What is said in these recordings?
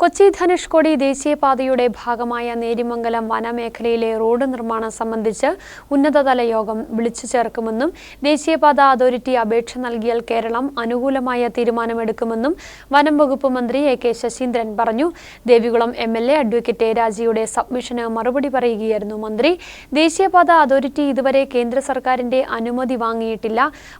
കൊച്ചി ധനുഷ്കോടി ദേശീയപാതയുടെ ഭാഗമായ നേരിമംഗലം വനമേഖലയിലെ റോഡ് നിർമ്മാണം സംബന്ധിച്ച് ഉന്നതതല യോഗം വിളിച്ചു ചേർക്കുമെന്നും ദേശീയപാത അതോറിറ്റി അപേക്ഷ നൽകിയാൽ കേരളം അനുകൂലമായ തീരുമാനമെടുക്കുമെന്നും വനം വകുപ്പ് മന്ത്രി എ കെ ശശീന്ദ്രൻ പറഞ്ഞു. Devikulam M L A advocate A രാജയുടെ സബ്മിഷന് മറുപടി പറയുകയായിരുന്നു മന്ത്രി. ദേശീയപാത അതോറിറ്റി ഇതുവരെ കേന്ദ്ര സർക്കാരിന്റെ അനുമതി വാങ്ങിയിട്ടില്ല.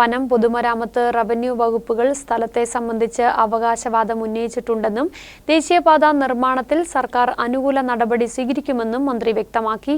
വനം പൊതുമരാമത്ത് റവന്യൂ വകുപ്പുകൾ സ്ഥലത്തെ സംബന്ധിച്ച് അവകാശവാദം ഉന്നയിച്ചിട്ടുണ്ടെന്നും ദേശീയപാത നിർമ്മാണത്തിൽ സർക്കാർ അനുകൂല നടപടി സ്വീകരിക്കുമെന്നും മന്ത്രി വ്യക്തമാക്കി.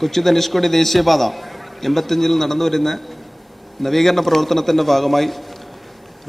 കൊച്ചി ധനുഷ്കോടി ദേശീയപാത എൺപത്തഞ്ചിൽ നടന്നു വരുന്ന നവീകരണ പ്രവർത്തനത്തിന്റെ ഭാഗമായി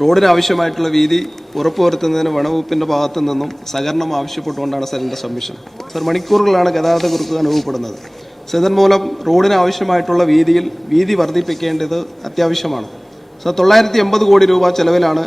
റോഡിന് ആവശ്യമായിട്ടുള്ള വീതി ഉറപ്പുവരുത്തുന്നതിന് വനവകുപ്പിന്റെ ഭാഗത്തു നിന്നും സഹകരണം ആവശ്യപ്പെട്ടുകൊണ്ടാണ് സാർ എന്റെ സബ്മിഷൻ സർ മണിക്കൂറുകളാണ് ഗതാഗത കുറിപ്പ് അനുഭവപ്പെടുന്നത്. സെതൻ മൂലം റോഡിന് ആവശ്യമായിട്ടുള്ള വീതിയിൽ വീതി വർദ്ധിപ്പിക്കേണ്ടത് അത്യാവശ്യമാണ്. സാർ തൊള്ളായിരത്തി എൺപത് കോടി രൂപ ചെലവിലാണ്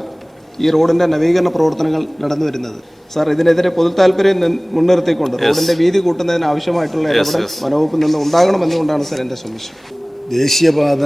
ഈ റോഡിന്റെ നവീകരണ പ്രവർത്തനങ്ങൾ നടന്നു വരുന്നത്. സാർ ഇതിനെതിരെ പൊതു താല്പര്യം മുൻനിർത്തിക്കൊണ്ട് റോഡിന്റെ വീതി കൂട്ടുന്നതിന് ആവശ്യമായിട്ടുള്ള ഇടപെടൽ വനവകുപ്പിൽ നിന്ന് ഉണ്ടാകണമെന്നുകൊണ്ടാണ് സാർ എന്റെ സബ്മിഷൻ ദേശീയപാത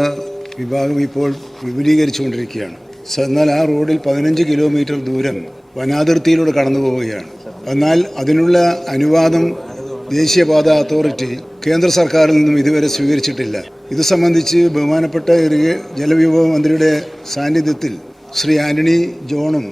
വിഭാഗം ഇപ്പോൾ വിപുലീകരിച്ചുകൊണ്ടിരിക്കുകയാണ്. എന്നാൽ ആ റോഡിൽ പതിനഞ്ച് കിലോമീറ്റർ ദൂരം വനാതിർത്തിയിലൂടെ കടന്നു പോവുകയാണ് എന്നാൽ അതിനുള്ള അനുവാദം ദേശീയപാത അതോറിറ്റി കേന്ദ്ര സർക്കാരിൽ നിന്നും ഇതുവരെ സ്വീകരിച്ചിട്ടില്ല. ഇത് സംബന്ധിച്ച് ബഹുമാനപ്പെട്ട ജലവിഭവ മന്ത്രിയുടെ സാന്നിധ്യത്തിൽ ശ്രീ ആന്റണി ജോണും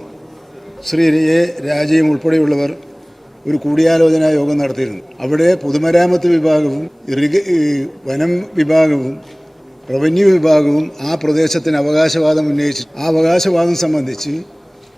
ശ്രീ എ രാജയും ഉൾപ്പെടെയുള്ളവർ ഒരു കൂടിയാലോചന യോഗം നടത്തിയിരുന്നു. അവിടെ പൊതുമരാമത്ത് വിഭാഗവും വനം വിഭാഗവും റവന്യൂ വിഭാഗവും ആ പ്രദേശത്തിന് അവകാശവാദം ഉന്നയിച്ചു ആ അവകാശവാദം സംബന്ധിച്ച്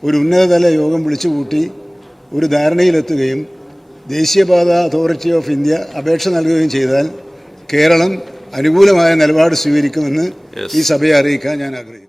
ഒരു ഉന്നതതല യോഗം വിളിച്ചുകൂട്ടി ഒരു ധാരണയിലെത്തുകയും ദേശീയപാത അതോറിറ്റി ഓഫ് ഇന്ത്യ അപേക്ഷ നൽകുകയും ചെയ്താൽ കേരളം അനുകൂലമായ നിലപാട് സ്വീകരിക്കുമെന്ന് ഈ സഭയെ അറിയിക്കാൻ ഞാൻ ആഗ്രഹിക്കുന്നു.